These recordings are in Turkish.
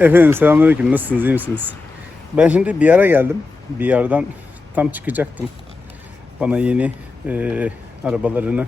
Efendim selamünaleyküm. Nasılsınız? iyi misiniz? Ben şimdi bir yere geldim. Bir yerden tam çıkacaktım. Bana yeni e, arabalarını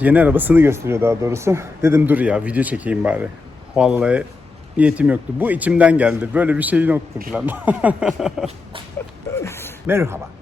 yeni arabasını gösteriyor daha doğrusu. Dedim dur ya video çekeyim bari. Vallahi niyetim yoktu. Bu içimden geldi. Böyle bir şey yoktu plan. Merhaba.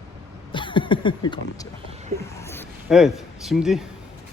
Evet, şimdi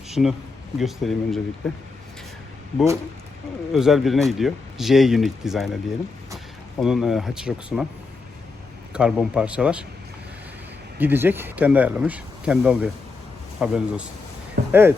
şunu göstereyim öncelikle. Bu özel birine gidiyor. J Unique Design'a diyelim. Onun e, Hachiroku'suna karbon parçalar gidecek. Kendi ayarlamış. Kendi alıyor. Haberiniz olsun. Evet.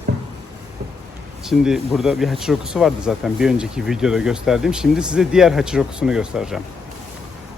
Şimdi burada bir Hachiroku'su vardı zaten bir önceki videoda gösterdiğim. Şimdi size diğer Hachiroku'sunu göstereceğim.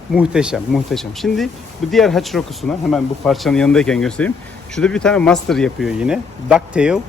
Muhteşem, muhteşem. Şimdi bu diğer Hachiroku'suna hemen bu parçanın yanındayken göstereyim. Şurada bir tane master yapıyor yine. Ducktail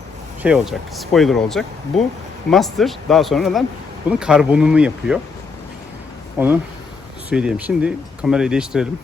şey olacak, spoiler olacak. Bu master daha sonradan bunun karbonunu yapıyor. Onu söyleyeyim. Şimdi kamerayı değiştirelim.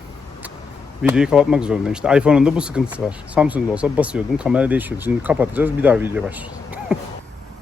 Videoyu kapatmak zorundayım. İşte iPhone'un da bu sıkıntısı var. Samsung'da olsa basıyordum, kamera değişiyordu. Şimdi kapatacağız, bir daha video başlıyoruz.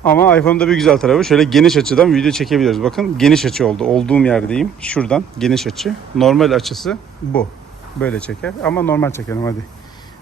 Ama iPhone'da bir güzel tarafı şöyle geniş açıdan video çekebiliyoruz. Bakın geniş açı oldu. Olduğum yerdeyim. Şuradan geniş açı. Normal açısı bu. Böyle çeker. Ama normal çekelim hadi.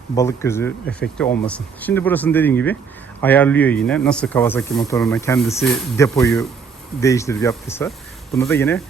Balık gözü efekti olmasın. Şimdi burasını dediğim gibi ayarlıyor yine. Nasıl Kawasaki motoruna kendisi depoyu değiştirip yaptıysa buna da yine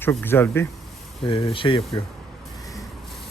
çok güzel bir e, şey yapıyor.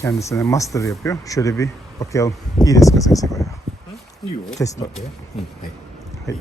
Kendisine master yapıyor. Şöyle bir bakayım. İyi des kasası koyuyor. Yok. Test bakıyor. Hayır.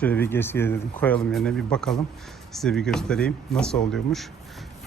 Şöyle bir geç dedim koyalım yerine bir bakalım. Size bir göstereyim nasıl oluyormuş.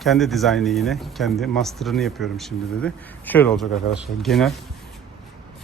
Kendi dizaynı yine kendi master'ını yapıyorum şimdi dedi. Şöyle olacak arkadaşlar genel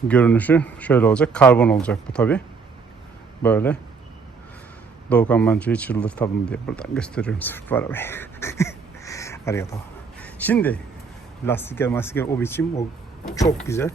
görünüşü şöyle olacak. Karbon olacak bu tabii. Böyle. Doğukan Manço'yu çıldırtalım diye buradan gösteriyorum sırf bu arabayı. Arigato. Şimdi lastikler mastikler o biçim o çok güzel.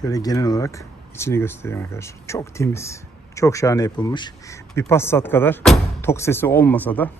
Şöyle genel olarak içini göstereyim arkadaşlar. Çok temiz. Çok şahane yapılmış. Bir Passat kadar tok sesi olmasa da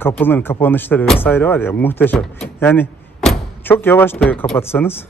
kapının kapanışları vesaire var ya muhteşem. Yani çok yavaş da kapatsanız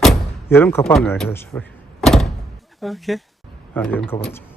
yarım kapanmıyor arkadaşlar. Bak. Okay. Ha, yarım kapattım.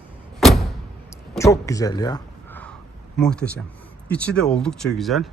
Çok güzel ya. Muhteşem. İçi de oldukça güzel.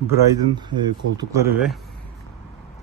Bride'ın e, koltukları ve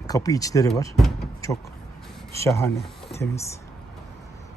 kapı içleri var. Çok şahane, temiz.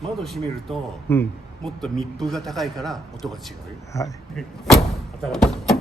窓閉めると、 Hı, もっと密封が高いから音が違うよ。 hay. 新しい。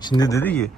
Şimdi dedi ki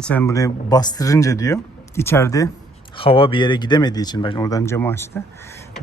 sen buraya bastırınca diyor içeride hava bir yere gidemediği için ben oradan camı açtı.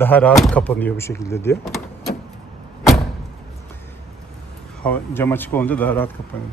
Daha rahat kapanıyor bu şekilde diyor. Hava, cam açık olunca daha rahat kapanıyor.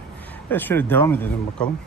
Evet şöyle devam edelim bakalım.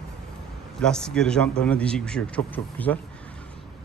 Lastikleri, jantlarına diyecek bir şey yok. Çok çok güzel.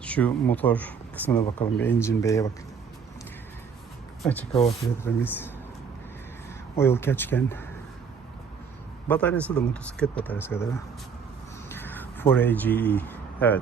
Şu motor kısmına bakalım. Bir engine bay'e bakın. Açık hava filtremiz. Oil catch can. Bataryası da motosiklet bataryası kadar ha. 4AGE. Evet.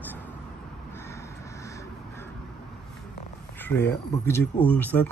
Şuraya bakacak olursak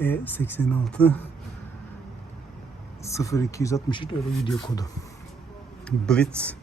E AE86 0263 öyle video kodu. Blitz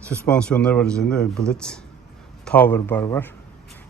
süspansiyonları var üzerinde ve Blitz Tower bar var.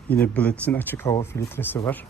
Yine Blitz'in açık hava filtresi var.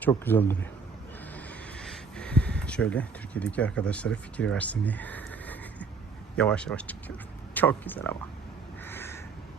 Çok güzel duruyor. Şöyle Türkiye'deki arkadaşlara fikir versin diye. yavaş yavaş çıkıyorum. Çok güzel ama.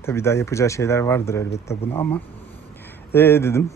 Tabii daha yapacağı şeyler vardır elbette bunu ama. Ee dedim.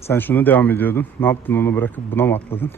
Sen şunu devam ediyordun. Ne yaptın onu bırakıp buna mı atladın?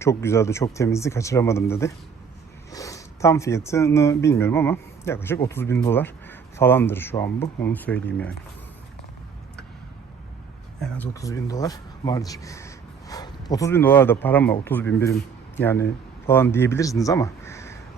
Çok güzeldi, çok temizdi, kaçıramadım dedi. Tam fiyatını bilmiyorum ama yaklaşık 30 bin dolar falandır şu an bu. Onu söyleyeyim yani. En az 30 bin dolar vardır. 30 bin dolar da para mı? 30 bin birim yani falan diyebilirsiniz ama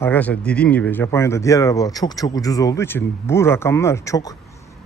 arkadaşlar dediğim gibi Japonya'da diğer arabalar çok çok ucuz olduğu için bu rakamlar çok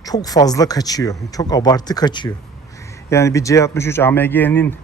çok fazla kaçıyor. Çok abartı kaçıyor. Yani bir C63 AMG'nin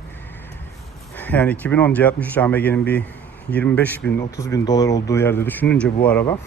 yani 2010 C63 AMG'nin bir 25 bin 30 bin dolar olduğu yerde düşününce bu araba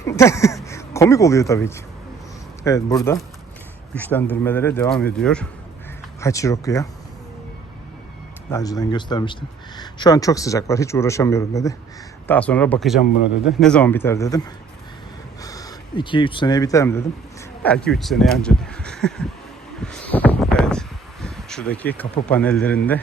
komik oluyor tabii ki. Evet burada güçlendirmelere devam ediyor. Hachiroku'ya. Daha önceden göstermiştim. Şu an çok sıcak var. Hiç uğraşamıyorum dedi. Daha sonra bakacağım buna dedi. Ne zaman biter dedim. 2-3 seneye biter mi dedim. Belki 3 seneye anca. Evet. Şuradaki kapı panellerinde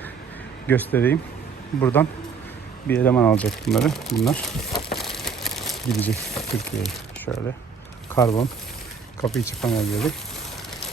göstereyim. Buradan bir eleman alacak bunları. Bunlar gidecek Türkiye'ye. Şöyle karbon kapı içi panelleri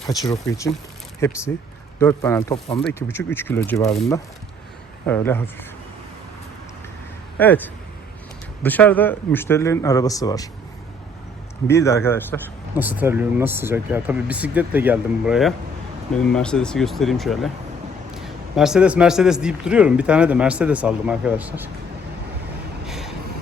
Hachiroku için hepsi 4 panel toplamda 2,5-3 kilo civarında. Öyle hafif. Evet. Dışarıda müşterilerin arabası var. Bir de arkadaşlar nasıl terliyorum nasıl sıcak ya. Tabii bisikletle geldim buraya. Benim Mercedes'i göstereyim şöyle. Mercedes Mercedes deyip duruyorum. Bir tane de Mercedes aldım arkadaşlar.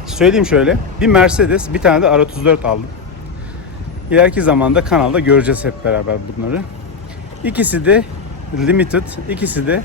Söyleyeyim şöyle. Bir Mercedes bir tane de R34 aldım. İleriki zamanda kanalda göreceğiz hep beraber bunları. İkisi de limited, ikisi de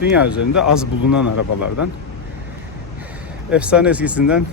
dünya üzerinde az bulunan arabalardan. Efsane eskisinden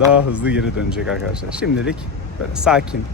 daha hızlı geri dönecek arkadaşlar. Şimdilik böyle sakin,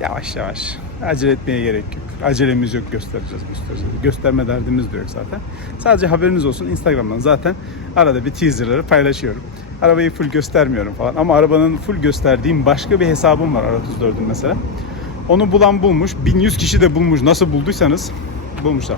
yavaş yavaş. Acele etmeye gerek yok. Acelemiz yok göstereceğiz göstereceğiz. Gösterme derdimiz de yok zaten. Sadece haberiniz olsun Instagram'dan zaten arada bir teaserları paylaşıyorum. Arabayı full göstermiyorum falan ama arabanın full gösterdiğim başka bir hesabım var R34'ün mesela. Onu bulan bulmuş. 1100 kişi de bulmuş. Nasıl bulduysanız bulmuşlar.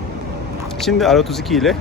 Şimdi R32 ile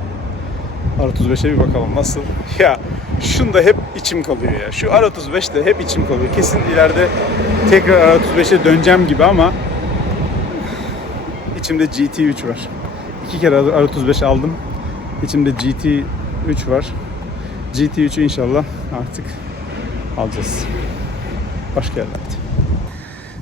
R35'e bir bakalım nasıl. Ya şunda hep içim kalıyor ya. Şu R35'te hep içim kalıyor. Kesin ileride tekrar R35'e döneceğim gibi ama içimde GT3 var. İki kere R35 aldım. İçimde GT3 var. GT3'ü inşallah artık alacağız. Başka yerlerde.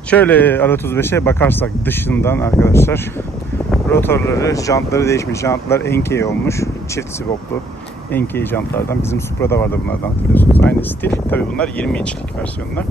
Şöyle R35'e bakarsak dışından arkadaşlar rotorları, jantları değişmiş. Jantlar Enkei olmuş. Çift sivoplu Enkei jantlardan. Bizim Supra'da vardı bunlardan hatırlıyorsunuz. Aynı stil. Tabii bunlar 20 inçlik versiyonlar.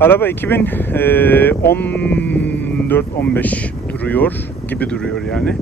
Araba 2014-15 duruyor gibi duruyor yani.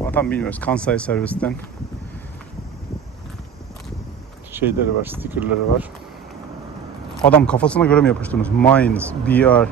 Ama tam bilmiyoruz. Kansai servisten şeyleri var, stickerları var. Adam kafasına göre mi yapıştırmış? Mines, BR,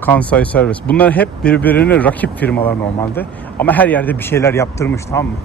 Kansai Service. Bunlar hep birbirine rakip firmalar normalde. Ama her yerde bir şeyler yaptırmış tamam mı?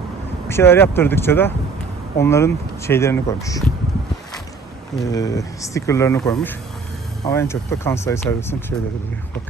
Bir şeyler yaptırdıkça da onların şeylerini koymuş. Ee, stickerlarını koymuş. Ama en çok da Kansai Service'in şeyleri duruyor. Bak.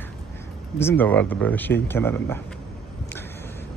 Bizim de vardı böyle şeyin kenarında.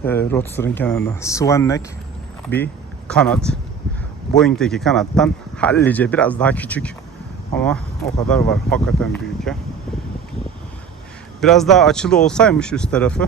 Ee, Roadster'ın kenarında. Swan neck bir kanat. Boeing'deki kanattan hallice biraz daha küçük. Ama o kadar var. Hakikaten büyük ya. Biraz daha açılı olsaymış üst tarafı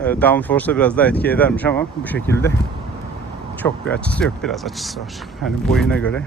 e, downforce'a biraz daha etki edermiş ama bu şekilde çok bir açısı yok. Biraz açısı var. Hani boyuna göre.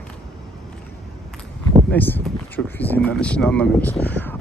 Neyse. Çok fiziğinden işini anlamıyoruz.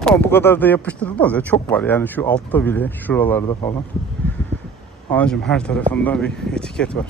Ama bu kadar da yapıştırılmaz ya. Çok var yani şu altta bile şuralarda falan. Anacığım her tarafında bir etiket var.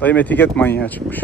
Dayım etiket manyağı çıkmış.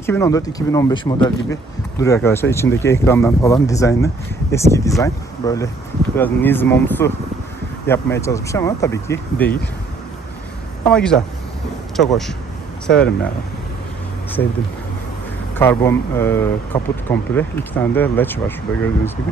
2014-2015 model gibi duruyor arkadaşlar. İçindeki ekrandan falan dizaynı eski dizayn. Böyle biraz nizmomsu yapmaya çalışmış ama tabii ki değil. Ama güzel. Çok hoş. Severim yani. Sevdim. Karbon e, kaput komple. İki tane de latch var şurada gördüğünüz gibi.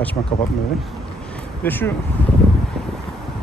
Açma kapatma yeri. Ve şu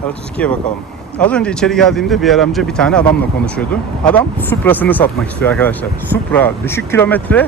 R32'ye bakalım. Az önce içeri geldiğimde bir yer amca bir tane adamla konuşuyordu. Adam Supra'sını satmak istiyor arkadaşlar. Supra düşük kilometre,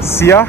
siyah,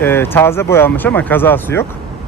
e, taze boyanmış ama kazası yok.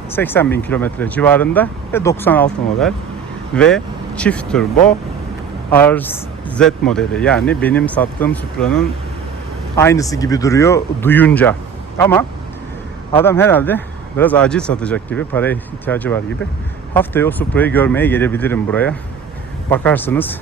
80 bin kilometre civarında ve 96 model ve çift turbo RZ modeli yani benim sattığım Supra'nın aynısı gibi duruyor duyunca ama adam herhalde biraz acil satacak gibi paraya ihtiyacı var gibi haftaya o Supra'yı görmeye gelebilirim buraya bakarsınız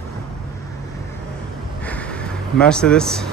Mercedes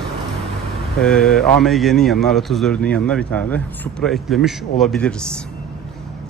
e, AMG'nin yanına R34'ün yanına bir tane de Supra eklemiş olabiliriz.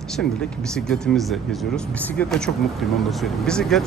Şimdilik bisikletimizle geziyoruz. Bisikletle çok mutluyum onu da söyleyeyim. Bisiklet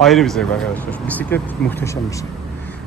ayrı bir zevk arkadaşlar. Bisiklet muhteşem bir şey.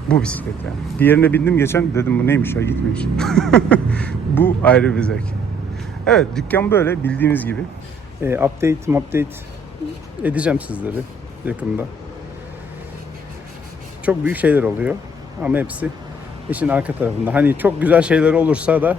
Bu bisiklet yani. Diğerine bindim geçen dedim bu neymiş ya gitmiş. bu ayrı bir zevk. Evet dükkan böyle bildiğiniz gibi. E, update update edeceğim sizleri yakında. Çok büyük şeyler oluyor ama hepsi işin arka tarafında. Hani çok güzel şeyler olursa da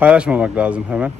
paylaşmamak lazım hemen.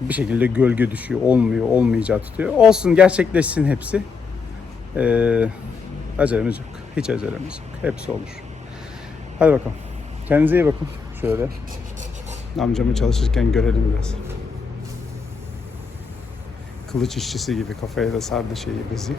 Bir şekilde gölge düşüyor, olmuyor, olmayacağı tutuyor. Olsun, gerçekleşsin hepsi. Ee, acelemiz yok. Hiç acelemiz yok. Hepsi olur. Hadi bakalım. Kendinize iyi bakın. Şöyle amcamı çalışırken görelim biraz. Kılıç işçisi gibi kafaya da sardı şeyi bezi.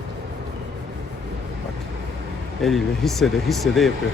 Eliyle hissede hissede yapıyor.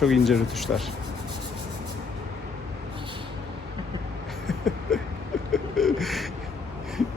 Çok ince rütuşlar.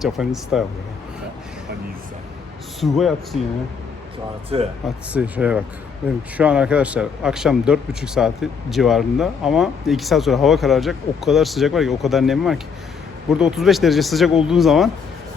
Japanese style. アニーさんすごい熱いね。熱い Atsı şeye bak. Evet, şu an arkadaşlar akşam 4,5 saati civarında ama 2 saat sonra hava kararacak. O kadar sıcak var ki, o kadar nem var ki. Burada 35 derece sıcak olduğu zaman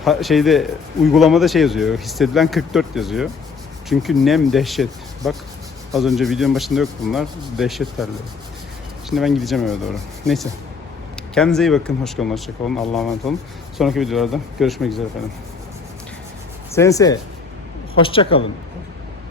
ha- şeyde uygulamada şey yazıyor. Hissedilen 44 yazıyor. Çünkü nem dehşet. Bak az önce videonun başında yok bunlar. Dehşet terli. Şimdi ben gideceğim eve doğru. Neyse. Kendinize iyi bakın. Hoş kalın, hoşça kalın. Allah'a emanet olun. Sonraki videolarda görüşmek üzere efendim. Sense, hoşça kalın.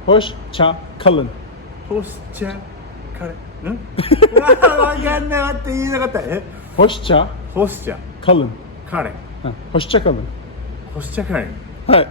Hoşça kalın. Hoşça kalın. Gelme hatta iyi ne kadar. Hoşça. Hoşça. Kalın. Karen. Hoşça kalın. Hoşça kalın. Hayır.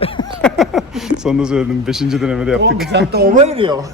Sonunda söyledim. Beşinci denemede yaptık. Oğlum sen de oma iniyor.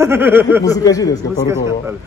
Musukacı desu ka? トルコ語。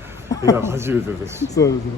今初めてです。そうですね。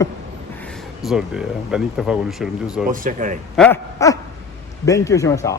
うん Zor diyor ya. Ben ilk defa konuşuyorum diyor zor. Hoşçakalın. Ben köşemesa.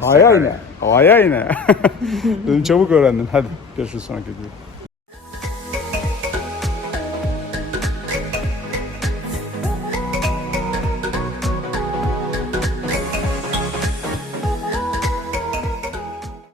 Hayır ne? Hayır ne? Dedim çabuk öğrendim. Hadi görüşürüz sonraki videoda.